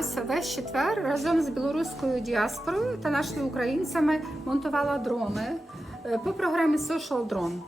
нас весь четвер разом з білоруською діаспорою та нашими українцями монтувала дрони е, по програмі Social Drone.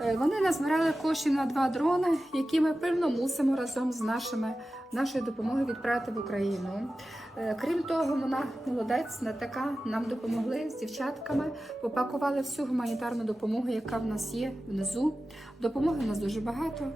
Е, Вони назбирали коштів на два дрони, які ми пильно мусимо разом з нашими нашою допомогою відправити в Україну. Е, Крім того, вона молодець, не така. Нам допомогли з дівчатками, попакували всю гуманітарну допомогу, яка в нас є внизу. Допомоги в нас дуже багато: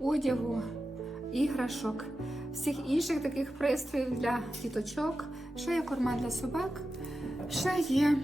одягу, іграшок, всіх інших таких пристроїв для діточок. Ще є корма для собак, ще є.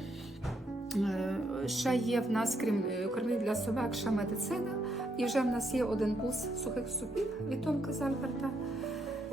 е, Ще є в нас, крім е, кормів для собак, ще медицина. І вже в нас є один бус сухих супів від Томка з Альберта.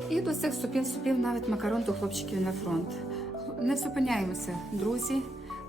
І до цих супів супів навіть макарон до хлопчиків на фронт. Не зупиняємося, друзі.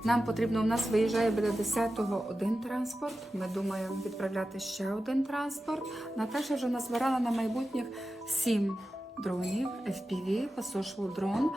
Нам потрібно, у нас виїжджає біля 10-го один транспорт. Ми думаємо відправляти ще один транспорт. Наташа вже назбирала на майбутніх сім дронів FPV по Social Drone.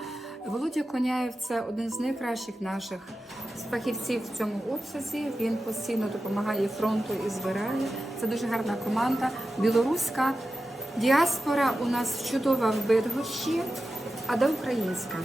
Володя Коняєв це один з найкращих наших фахівців в цьому обсязі. Він постійно допомагає фронту і збирає. Це дуже гарна команда. Білоруська діаспора у нас чудова в Бидгощі, а де українська?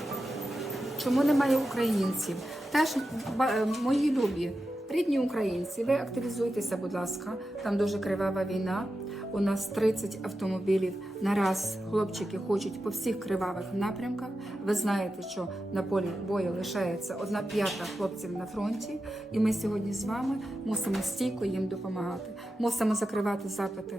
Чому немає українців? Теж е, мої любі, рідні українці, ви активізуйтеся, будь ласка. Там дуже кривава війна. У нас 30 автомобілів на раз хлопчики хочуть по всіх кривавих напрямках. Ви знаєте, що на полі бою лишається одна п'ята хлопців на фронті, і ми сьогодні з вами мусимо стійко їм допомагати. Мусимо закривати запити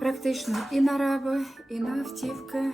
практично і на раби, і на автівки.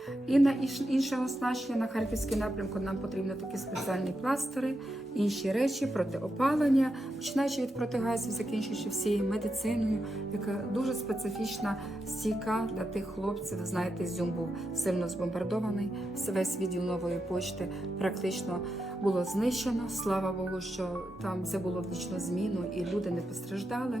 І на інше оснащення на харківський напрямку нам потрібні такі спеціальні пластири, інші речі, протиопалення, починаючи від протигазів, закінчуючи всією медициною, яка дуже специфічна стійка для тих хлопців. Ви знаєте, Зюм був сильно збомбардований. Весь відділ нової почти практично було знищено. Слава Богу, що там це було в нічну зміну і люди не постраждали.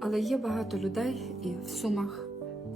Але є багато людей і в сумах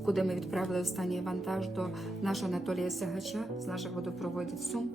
куди ми відправили останній вантаж до нашого Анатолія Сягача з наших водопроводів Сум.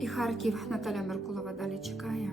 І Харків Наталя Меркулова далі чекає.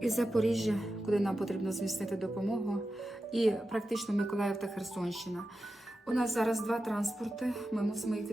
І Запоріжжя, куди нам потрібно зміцнити допомогу, і практично Миколаїв та Херсонщина. У нас зараз два транспорти. Ми мусимо їх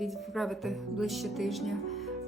відправити, ближче тижня.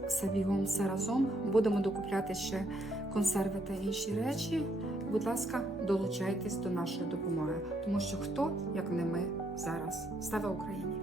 Все бігом, все разом. Будемо докупляти ще консерви та інші речі Будь ласка, долучайтесь до нашої допомоги, тому що хто, як не ми, зараз. Слава Україні!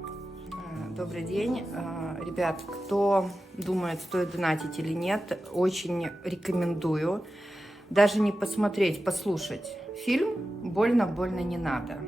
Э, Добрый день. Э, Ребят, кто думает, стоит донатить или нет, очень рекомендую даже не посмотреть, послушать фильм «Больно-больно не надо».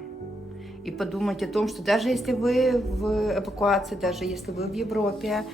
И подумать о том, что даже если вы в эвакуации, даже если вы в Европе,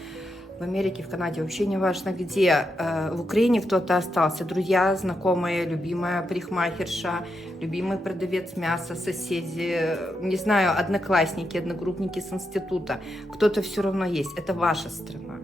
в Америке, в Канаде, вообще не важно где, э, в Украине кто-то остался, друзья, знакомые, любимая парикмахерша, любимый продавец мяса, соседи, не знаю, одноклассники, одногруппники с института, кто-то все равно есть, это ваша страна.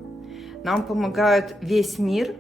Нам помогают весь мир,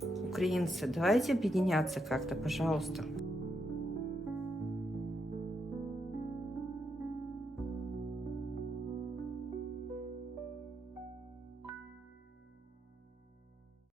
украинцы, давайте объединяться как-то, пожалуйста.